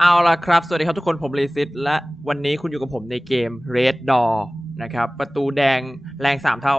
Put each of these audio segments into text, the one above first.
เอาละครับ สวัสดีครับทุกคนผมลีซิตและวันนี้คุณอยู่กับผมในเกม Red Door นะครับ ประตูแดงแรงสามเท่า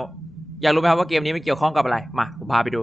อยากรู้ไหมครับว่าเกมนี้มันเกี่ยวข้องกับอะไร มา ผมพาไปดู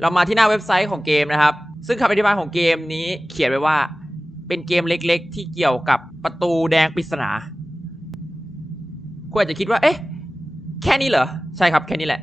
เรามาที่หน้าเว็บไซต์ของเกมนะครับ ซึ่งคำอธิบายของเกมนี้เขียนไว้ว่า เป็นเกมเล็กๆ ที่เกี่ยวกับประตูแดงปริศนาคุณอาจจะคิดว่า เอ๊ะ แค่นี้เหรอ ใช่ครับแค่นี้แหละ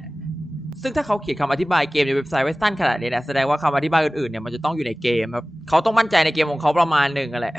ซึ่งถ้าเขาเขียนคำอธิบายเกมในเว็บไซต์ไว้สั้นขนาดนี้เนี่ยแสดงว่าคำอธิบายอื่นๆเนี่ยมันจะต้องอยู่ในเกมครับเขาต้องมั่นใจในเกมของเขาประมาณหนึ่งแหละ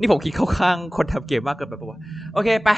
นี่ผมคิดเข้าข้างคนทำเกมมากเกินไปปะวะโอเคไป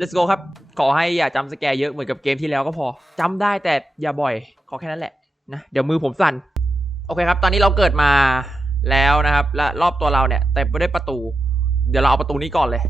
let's go ครับ ขอให้อย่าจำสแกร์เยอะเหมือนกับเกมที่แล้วก็พอจำได้แต่อย่าบ่อย ขอแค่นั้นแหละนะเดี๋ยวมือผมสั่น โอเคครับ ตอนนี้เราเกิดมาแล้วนะครับ และรอบตัวเราเนี่ยเต็มไปด้วยประตู เดี๋ยวเราเอาประตูนี้ก่อนเลย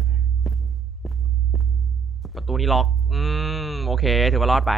ประตูนี้ล็อก อืม โอเค ถือว่ารอดไป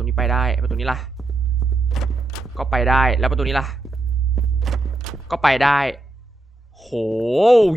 ตูนี้ไปได้ ประตูนี้ล่ะ ก็ไปได้ แล้วประตูนี้ล่ะ ก็ไปได้ โห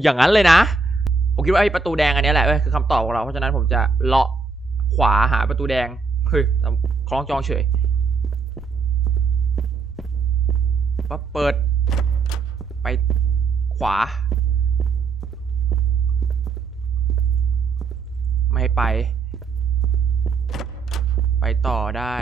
อย่างนั้นเลยนะ ผมคิดว่าไอ้ประตูแดงอันนี้แหละคือคำตอบของเรา เพราะฉะนั้นผมจะเลาะขวาหาประตูแดง เฮ้ยคล้องจองเฉยปั๊บเปิด ไปขวา ไม่ให้ไป ไปต่อได้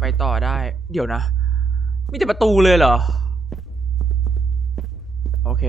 ไปต่อได้ เดี๋ยวนะ มีแต่ประตูเลยเหรอ โอเค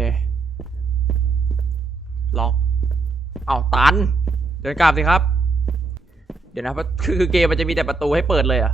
ล็อกเอาตัน เดินกลับสิครับ เดี๋ยวนะคือคือเกมมันจะมีแต่ประตูให้เปิดเลยอะ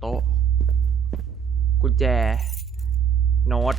โต๊ะกุญแจ โน้ต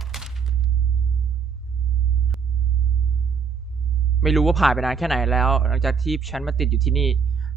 ไม่รู้ว่าผ่านไปนานแค่ไหนแล้ว หลังจากที่ฉันมาติดอยู่ที่นี่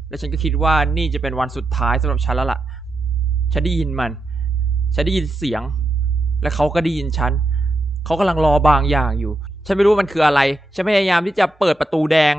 และฉันก็คิดว่านี่จะเป็นวันสุดท้ายสำหรับฉันแล้วล่ะ ฉันได้ยินมัน ฉันได้ยินเสียง และเขาก็ได้ยินฉัน เขากำลังรอบางอย่างอยู่ ฉันไม่รู้มันคืออะไร ฉันพยายามที่จะเปิดประตูแดง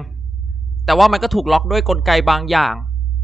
แต่ว่ามันก็ถูกล็อกด้วยกลไกบางอย่าง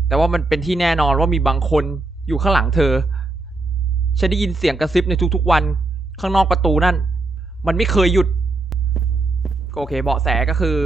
แต่ว่ามันเป็นที่แน่นอนว่ามีบางคนอยู่ข้างหลังเธอ ฉันได้ยินเสียงกระซิบในทุกๆวัน ข้างนอกประตูนั่น มันไม่เคยหยุด โอเคเบาะแสก็คือ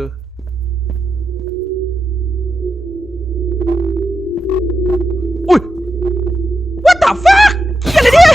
อุ้ย what the fuck เกี่ยอะไรเนี่ย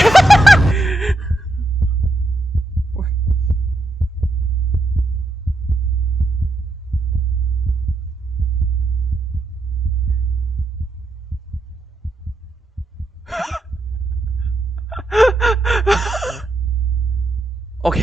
โอเค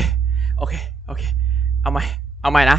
โอเค โอเค เอาใหม่ เอาใหม่นะ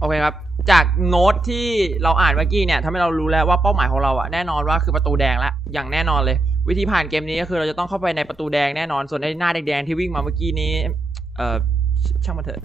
โอเคครับ จากโน้ตที่เราอ่านเมื่อกี้เนี่ยทำให้เรารู้แล้วว่าเป้าหมายของเราอะแน่นอนว่าคือประตูแดงละอย่างแน่นอนเลย วิธีผ่านเกมนี้ก็คือเราจะต้องเข้าไปในประตูแดงแน่นอน ส่วนไอ้หน้าแดงๆที่วิ่งมาเมื่อกี้นี้ เอ่อช่างมันเถอะ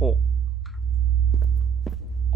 หก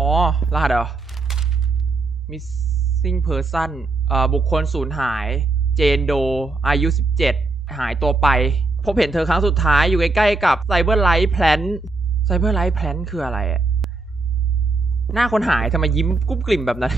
อ๋อรหัสเหรอมิส missing person เอ่อบุคคลสูญหาย เจนโด อายุ 17 หายตัวไป พบเห็นเธอครั้งสุดท้ายอยู่ใกล้ๆกับไซเบอร์ไลท์แพลนไซเบอร์ไลท์แพลนคืออะไรอะหน้าคนหายทำไมยิ้มกุ้มกลิ่มแบบนั้น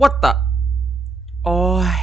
What the โอ้ย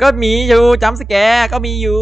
ก็มีอยู่จัมสแกร์ก็มีอยู่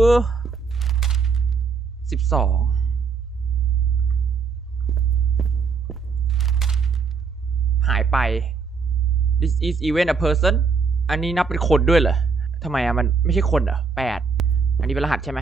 สิบสอง หายไป this is even a person อันนี้นับเป็นคนด้วยเหรอทำไมอะมันไม่ใช่คนเหรอแปดอันนี้เป็นรหัสใช่ไหม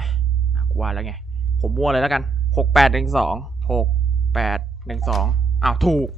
กูว่าแล้วไง ผมมั่วเลยแล้วกันหกแปดหนึ่งสองหกแปดหนึ่งสองอ้าวถูก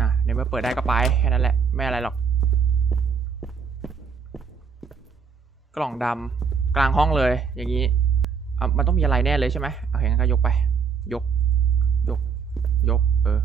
อะในเมื่อเปิดได้ก็ไปแค่นั้นแหละ ไม่อะไรหรอก กล่องดำกลางห้องเลย อย่างนี้อะมันต้องมีอะไรแน่เลยใช่ไหมโอเคงั้นก็ยกไป ยก ยก ยก เออ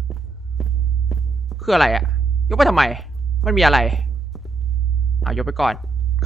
คืออะไรอะ ยกไปทำไม มันมีอะไรอะยกไปก่อน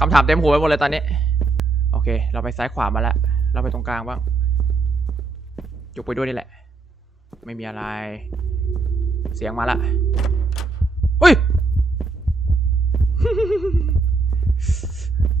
คำถามเต็มหัวไปหมดเลยตอนนี้ โอเค เราไปซ้ายขวามาแล้ว เราไปตรงกลางบ้าง ยกไปด้วยนี่แหละ ไม่มีอะไร เสียงมาละเฮ้ย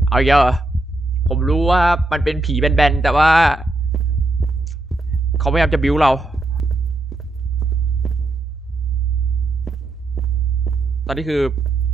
เอาเหรอผมรู้ว่ามันเป็นผีแบนๆ แต่ว่า เขาพยายามจะบิ้วเรา ตอนนี้คือ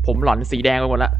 ผมหลอนสีแดงไปหมดแล้ว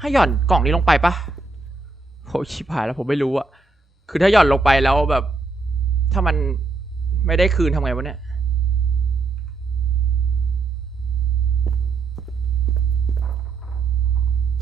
ให้หย่อนกล่องนี้ลงไปปะโหชิบหายแล้วผมไม่รู้อะคือถ้าหย่อนลงไปแล้วแบบ ถ้ามันไม่ได้คืนทำไงวะเนี่ย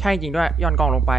ใช่จริงด้วยหย่อนกล่องลงไป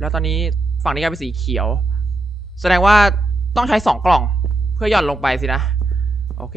แล้วตอนนี้ฝั่งนี้กลายเป็นสีเขียว แสดงว่าต้องใช้สองกล่องเพื่อหย่อนลงไปสินะ โอเค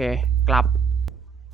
กลับ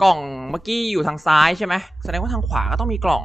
กล่องเมื่อกี้อยู่ทางซ้ายใช่ไหมแสดงว่าทางขวาก็ต้องมีกล่อง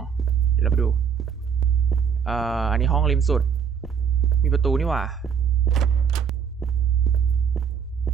เดี๋ยวเราไปดู เอ่อ อันนี้ห้องริมสุด มีประตูนี่หว่า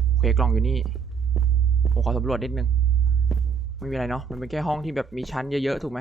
โอเคกล่องอยู่นี่ ผมขอสำรวจนิดนึง ไม่มีอะไรเนาะ มันเป็นแค่ห้องที่แบบมีชั้นเยอะๆ ถูกไหม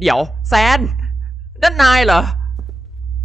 เดี๋ยว แซน ด้านนายเหรอ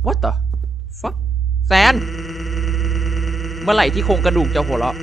What the fuck แซน เมื่อไหร่ที่โครงกระดูกจะหัวเราะ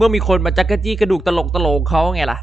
มื่อมีคนมาจักกะจี้กระดูกตลกตลกเขาไงล่ะ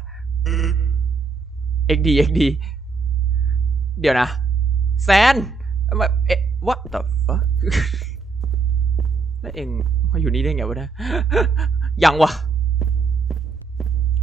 XD XD เอกดีเดี๋ยวนะแซนมาเอ๊ะ what the fuck แล้วเองมาอยู่นี่ได้ไงวะเนะยังวะ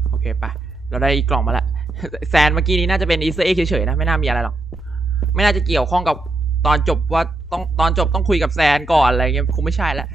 โอเคไปเราได้อีกกล่องมาล้วแซนเมื่อกี้นี้น่าจะเป็นอีสเตอร์เอ็กเฉยๆนะไม่น่ามีอะไรหรอกไม่น่าจะเกี่ยวข้องกับตอนจบว่าต้องตอนจบต้องคุยกับแซนก่อนอะไรเงี้ยคงไม่ใช่แล้ว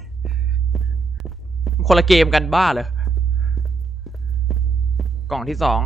คนละเกมกันบ้าเลย กล่องที่สอง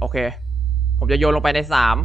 โอเค ผมจะโยนลงไปในสาม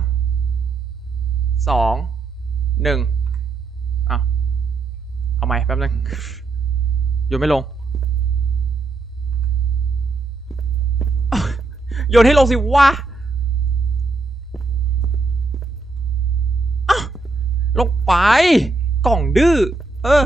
สองหนึ่งเอาเอาไหมแป๊บนึงโยนไม่ลง โยนให้ลงสิวะลงไป กล่องดื้อเออ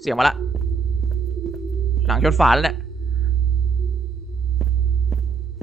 เสียงมาละ หลังชนฝาแล้วเนี่ย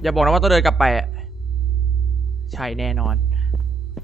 อย่าบอกนะว่าต้องเดินกลับไปอะใช่แน่นอน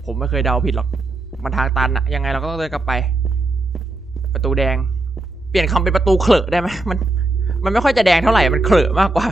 ผมไม่เคยเดาผิดหรอก มันทางตันอะยังไงเราก็ต้องเดินกลับไป ประตูแดง เปลี่ยนคำเป็นประตูเขลอได้ไหมมัน มันไม่ค่อยจะแดงเท่าไหร่ มันเขลอมากกว่า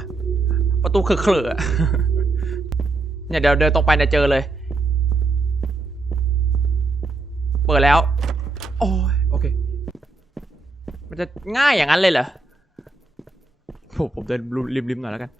ประตูเขลอเขลอเนี่ยเดี๋ยวเดินตรงไปเนี่ยเจอเลย เปิดแล้ว โอ้ยโอเค มันจะง่ายอย่างนั้นเลยเหรอโอ้ผมเดินริมๆหน่อยแล้วกัน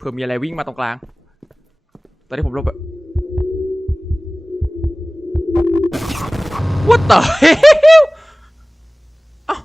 เผื่อมีอะไรวิ่งมาตรงกลาง ตอนนี้ผมลบแบบ What the hell อ้าว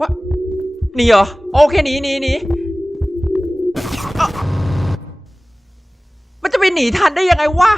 วะหนีเหรอ โอเคหนีหนีหนีอ้ามันจะไปหนีทันได้ยังไงวะ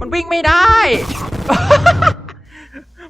มันวิ่งไม่ได้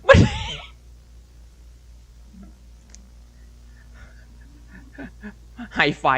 มัน ไฮไฟ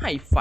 ไฮไฟ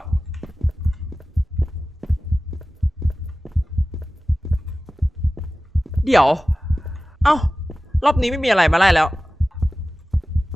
เดี๋ยว เอ้ารอบนี้ไม่มีอะไรมาไล่แล้ว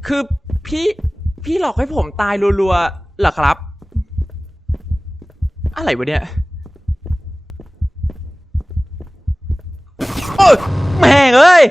คือพี่ พี่หลอกให้ผมตายรัวๆเหรอครับ อะไรวะเนี่ย โอ้ยแม่งเอ้ย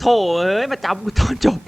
โถเอ้ย มาจับกูตอนจบ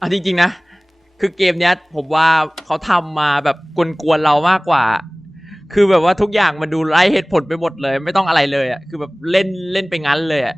อะจริงๆนะ คือเกมเนี้ย ผมว่าเขาทำมาแบบกวนๆเรามากกว่า คือแบบว่าทุกอย่างมันดูไร้เหตุผลไปหมดเลย ไม่ต้องอะไรเลยอะคือแบบเล่นเล่นไปงั้นเลยอะ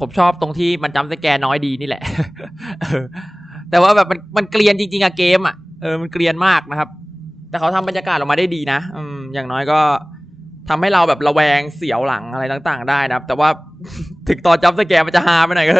ผมชอบตรงที่มันจำสแกนน้อยดีนี่แหละแต่ว่าแบบมันมันเกลียนจริงๆอะเกมอะเออมันเกลียนมากนะครับ แต่เขาทำบรรยากาศออกมาได้ดีนะอืมอย่างน้อยก็ทำให้เราแบบระแวงเสียวหลังอะไรต่าง ๆ ได้นะครับ แต่ว่าถึงตอนจับสแกนมันจะฮาไปหน่อยก็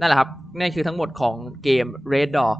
นั่นแหละครับนี่คือทั้งหมดของเกม Red Door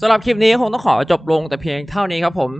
สำหรับคลิปนี้คงต้องขอจบลงแต่เพียงเท่านี้ครับผม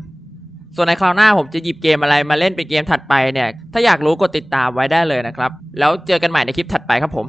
ส่วนในคราวหน้าผมจะหยิบเกมอะไรมาเล่นเป็นเกมถัดไปเนี่ย ถ้าอยากรู้กดติดตามไว้ได้เลยนะครับ แล้วเจอกันใหม่ในคลิปถัดไปครับผม